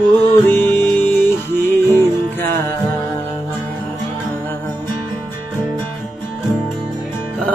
purihin ka.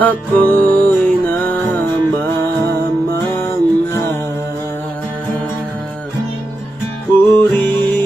Ako'y namamangha. Purihin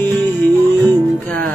ka.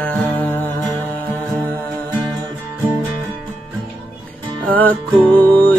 Ako'y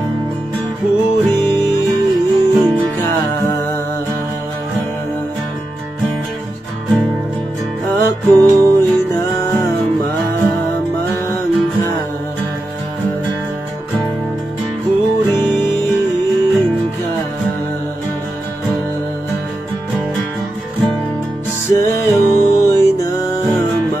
Sa'yo'y namamangha.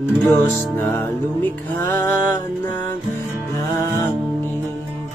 Ang Diyos na lumikha ng langit.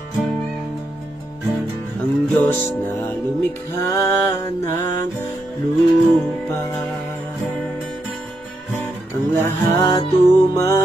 Ang Diyos na lumikha ng lupa. Ang lahat umaawi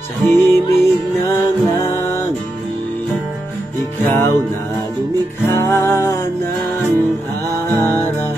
sa himig ng langit Ikaw na lumikha ng araw.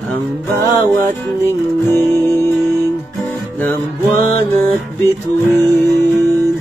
Ang bawat ningning ng buwan at bituin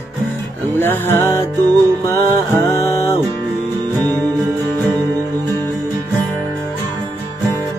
Ang lahat umaawi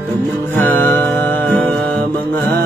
Kamangha-mangha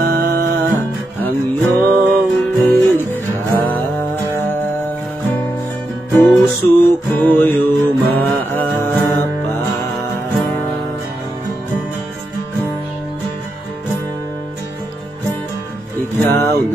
ang iyong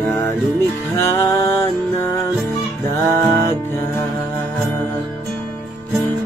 na lumikha ng dagat.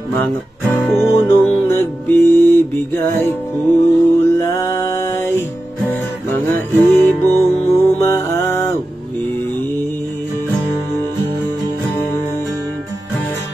Mga punong nagbibigay kulay Mga ibong umaawi.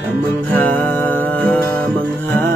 Kamangha-mangha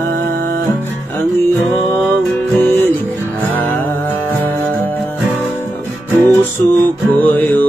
ang iyong nilikha. Ang puso ko'y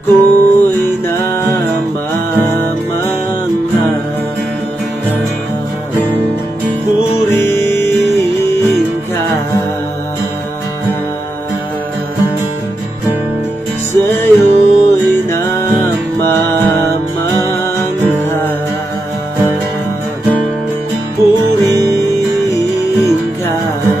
Purihin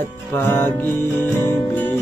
at pag-ibig.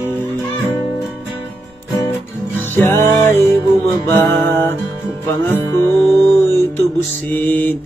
Siya'y bumaba upang ako'y tubusin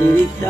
Iligtas.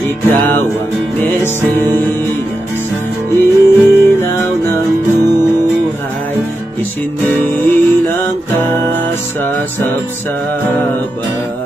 Ikaw ang Mesiyas Ilaw ng buhay Isinilang ka sa sabsaban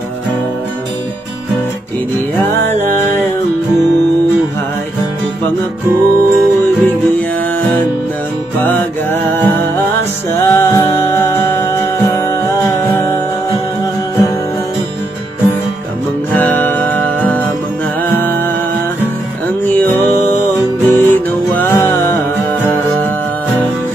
Upang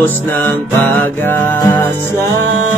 Diyos ng pag-asa.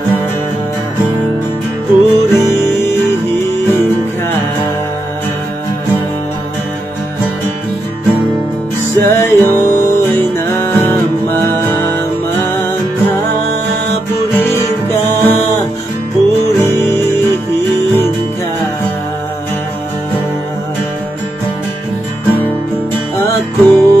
Go.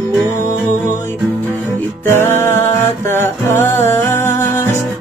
mo'y itataas.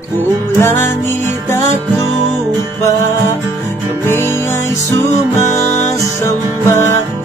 Buong langit at lupa Kami ay sumasamba.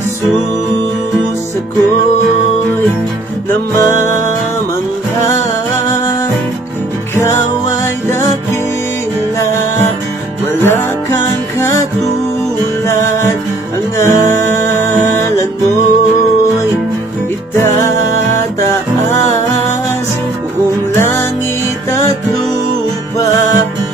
Jesus ako'y naman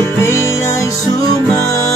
gabi ay sumasamba.